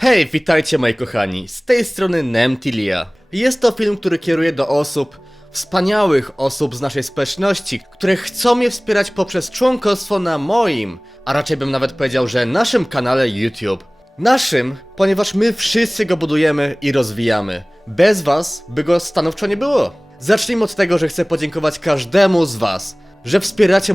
Hej, witajcie moi kochani, z tej strony Nemtilia. Jest to film, który kieruje do osób, wspaniałych osób z naszej społeczności, które chcą mnie wspierać poprzez członkostwo na moim, a raczej bym nawet powiedział, że naszym kanale YouTube. Naszym, ponieważ my wszyscy go budujemy i rozwijamy. Bez was by go stanowczo nie było. Zacznijmy od tego, że chcę podziękować każdemu z was, że wspieracie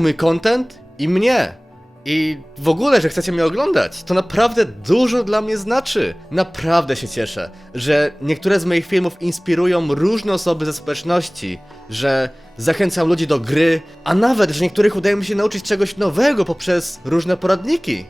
mój content i mnie. I w ogóle, że chcecie mnie oglądać, to naprawdę dużo dla mnie znaczy. Naprawdę się cieszę, że niektóre z moich filmów inspirują różne osoby ze społeczności, że zachęcam ludzi do gry, a nawet, że niektórych udaje mi się nauczyć czegoś nowego poprzez różne poradniki.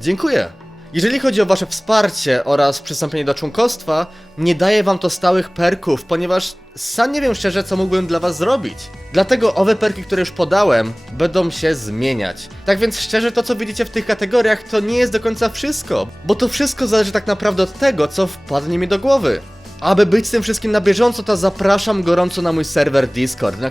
Dziękuję. Jeżeli chodzi o wasze wsparcie oraz przystąpienie do członkostwa, nie daję wam to stałych perków, ponieważ sam nie wiem szczerze, co mógłbym dla was zrobić. Dlatego owe perki, które już podałem, będą się zmieniać. Tak więc szczerze, to co widzicie w tych kategoriach, to nie jest do końca wszystko, bo to wszystko zależy tak naprawdę od tego, co wpadnie mi do głowy. Aby być z tym wszystkim na bieżąco, to zapraszam gorąco na mój serwer Discord, na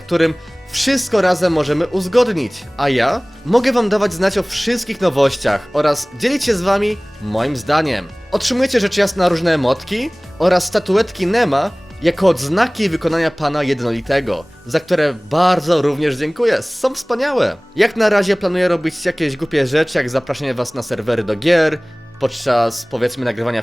którym wszystko razem możemy uzgodnić, a ja mogę wam dawać znać o wszystkich nowościach oraz dzielić się z wami moim zdaniem. Otrzymujecie rzecz jasna różne emotki oraz statuetki Nema jako odznaki wykonania pana jednolitego, za które bardzo również dziękuję, są wspaniałe. Jak na razie planuję robić jakieś głupie rzeczy, jak zapraszanie was na serwery do gier, podczas powiedzmy nagrywania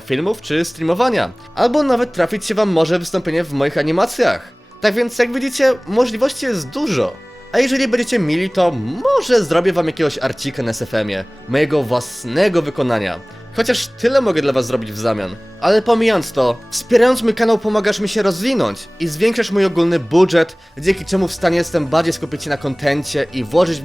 filmów czy streamowania. Albo nawet trafić się wam może wystąpienie w moich animacjach. Tak więc jak widzicie, możliwości jest dużo. A jeżeli będziecie mili, to może zrobię wam jakiegoś arcika na SFM-ie, mojego własnego wykonania. Chociaż tyle mogę dla was zrobić w zamian. Ale pomijając to, wspierając mój kanał pomagasz mi się rozwinąć i zwiększasz mój ogólny budżet, dzięki czemu w stanie jestem bardziej skupić się na kontencie i włożyć w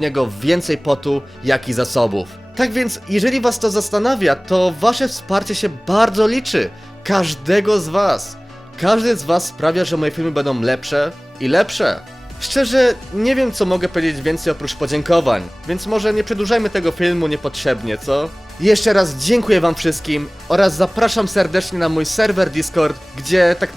niego więcej potu, jak i zasobów. Tak więc, jeżeli was to zastanawia, to wasze wsparcie się bardzo liczy. Każdego z was. Każdy z was sprawia, że moje filmy będą lepsze i lepsze. Szczerze, nie wiem co mogę powiedzieć więcej oprócz podziękowań, więc może nie przedłużajmy tego filmu niepotrzebnie, co? Jeszcze raz dziękuję wam wszystkim oraz zapraszam serdecznie na mój serwer Discord, gdzie tak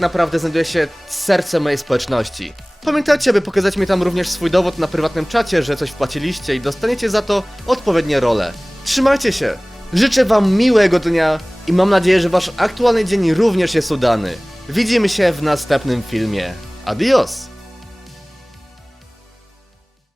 naprawdę znajduje się serce mojej społeczności. Pamiętajcie, aby pokazać mi tam również swój dowód na prywatnym czacie, że coś wpłaciliście i dostaniecie za to odpowiednie role. Trzymajcie się! Życzę wam miłego dnia i mam nadzieję, że wasz aktualny dzień również jest udany. Widzimy się w następnym filmie. Adios!